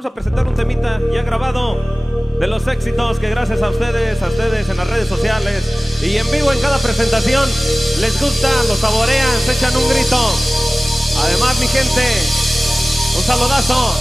Vamos a presentar un temita ya grabado de los éxitos que gracias a ustedes, a ustedes en las redes sociales y en vivo en cada presentación les gusta, los saborean, se echan un grito. Además, mi gente, un saludazo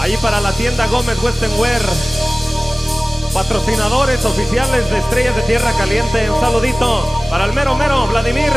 ahí para la tienda Gómez Western Wear, patrocinadores oficiales de Estrellas de Tierra Caliente. Un saludito para el mero mero Vladimir.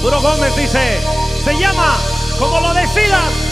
Puro Gómez dice, se llama como lo decidas.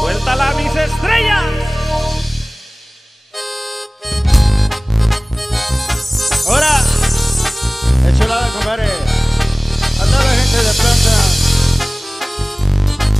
Suéltala mis estrellas. Ahora, de chulada, compadre. A toda la gente de Planta,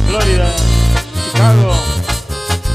Florida, Chicago,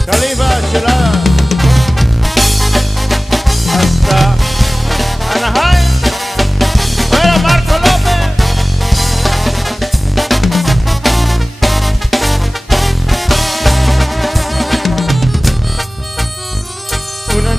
Califa, chulada.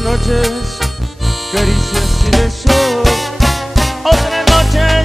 Noches, caricias y besos. Otras noches,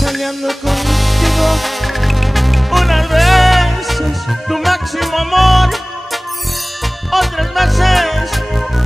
peleando contigo. Unas veces, tu máximo amor. Otras veces,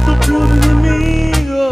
tu peor enemigo.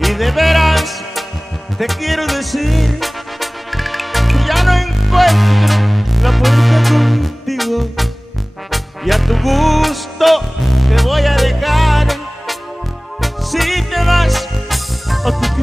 Y de veras, te quiero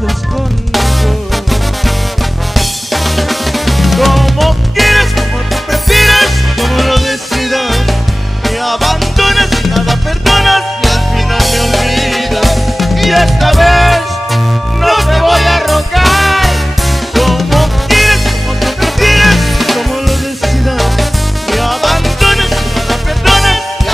o te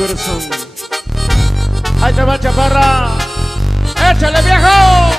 Corazón. Ahí te va, chaparra. ¡Échale, viejo!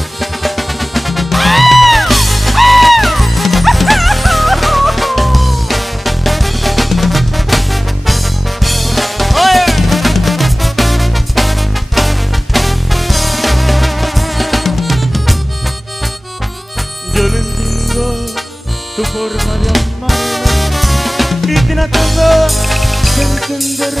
Tu forma de amarme y tratando entenderme,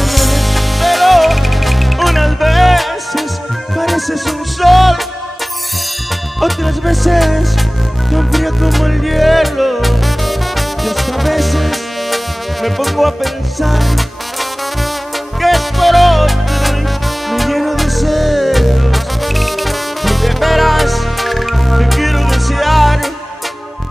pero unas veces pareces un sol, otras veces tan frío como el hielo, y hasta veces me pongo a pensar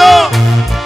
aviento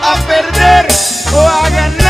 a perder o a ganar.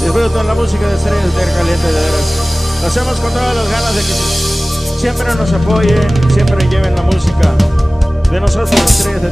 Disfrutan la música de Estrellas de Tierra Caliente de veras. Lo hacemos con todas las ganas de que siempre nos apoyen, siempre lleven la música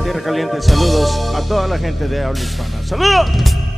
Tierra Caliente. Saludos a toda la gente de habla hispana. ¡Saludos!